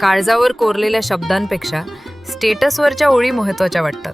काळजावर कोरलेल्या शब्दांपेक्षा स्टेटसवरच्या ओळी महत्त्वाच्या वाटतात.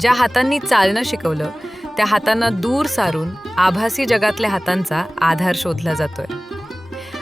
ज्या हातांनी चालणं शिकवलं त्या हातांना दूर सारून आभासी जगातल्या हातांचा आधार शोधला जातोय.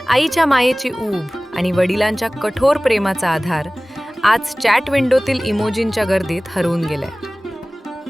आईच्या मायेची ऊब आणि वडिलांच्या कठोर प्रेमाचा आधार आज चॅट विंडोतील इमोजींच्या गर्दीत हरवून गेलाय.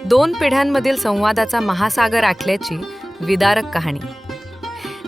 दोन पिढ्यांमधील संवादाचा महासागर आखल्याची विदारक कहाणी.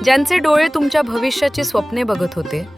ज्यांचे डोळे तुमच्या भविष्याची स्वप्ने बघत होते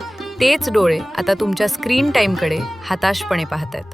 तेच डोळे आता तुमच्या स्क्रीन टाईमकडे हताशपणे पाहत आहेत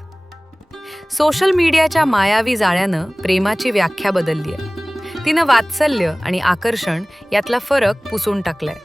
सोशल मीडियाच्या मायावी जाळ्यानं प्रेमाची व्याख्या बदलली आहे. तिनं वात्सल्य आणि आकर्षण यातला फरक पुसून टाकलाय.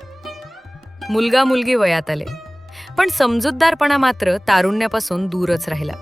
मुलगा मुलगी वयात आले. पण समजूतदारपणा मात्र तारुण्यापासून दूरच राहिला.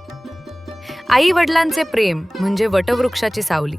आई वडिलांचे प्रेम म्हणजे वटवृक्षाची सावली.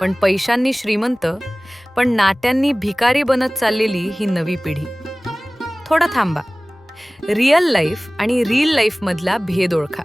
पण पैशांनी श्रीमंत पण नात्यांनी भिकारी बनत चाललेली ही नवी पिढी. थोडा थांबा. रिअल लाईफ आणि रील लाईफमधला भेद ओळखा.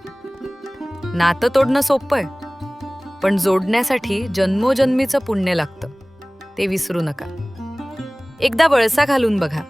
नातं तोडणं सोपं आहे पण जोडण्यासाठी जन्मोजन्मीचं पुण्य लागतं ते विसरू नका. एकदा वळसा घालून बघा.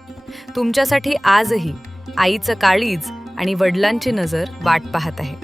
तुमच्यासाठी आजही आईचं काळीज आणि वडिलांची नजर वाट पाहत आहे.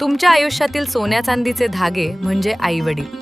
तुमच्या आयुष्यातील सोन्या चांदीचे धागे म्हणजे आई वडील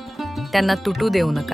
त्यांना तुटू देऊ नका.